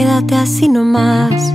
así nomás,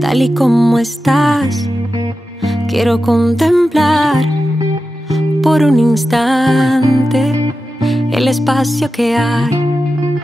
tal y como estás. Quiero contemplar por un instante el espacio que hay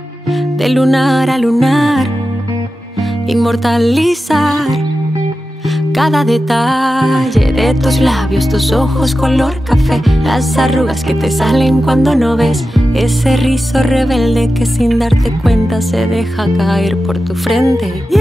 de lunar a lunar, inmortalizar cada detalle de tus labios, tus ojos color café, las arrugas que te salen cuando no ves ese rizo rebelde que sin darte cuenta se deja caer por tu frente. Y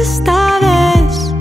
esta vez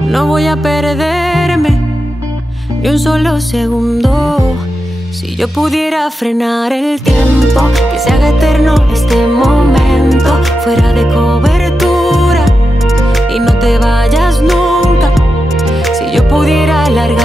no voy a perderme ni un solo segundo. Si yo pudiera frenar el tiempo, que se haga eterno este momento,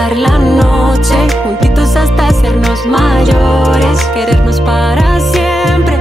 alargar la noche, juntitos hasta hacernos mayores, querernos para siempre,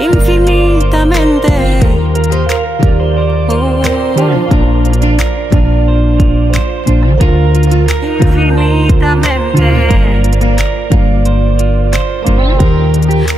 infinitamente. Infinitamente.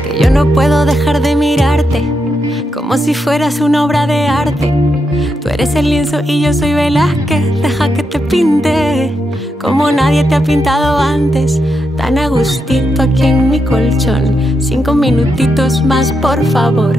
Que yo no puedo dejar de mirarte, como si fueras una obra de arte. Tú eres el lienzo y yo soy Velázquez, deja nadie te ha pintado antes. Tan a gustito aquí en mi colchón, cinco minutitos más por favor.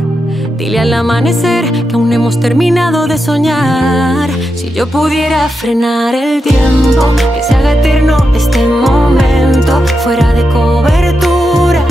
Dile al amanecer que aún hemos terminado de soñar. Si yo pudiera frenar el tiempo, que se haga eterno este momento, fuera de cobertura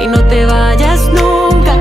y no te vayas nunca.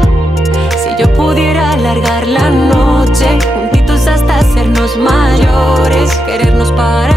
Si yo pudiera alargar la noche, juntitos hasta hacernos mayores, querernos para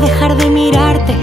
dejar de mirarte,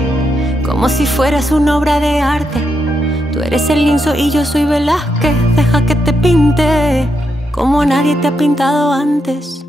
como si fueras una obra de arte. Tú eres el lienzo y yo soy Velázquez, deja que te pinte, como nadie te ha pintado antes.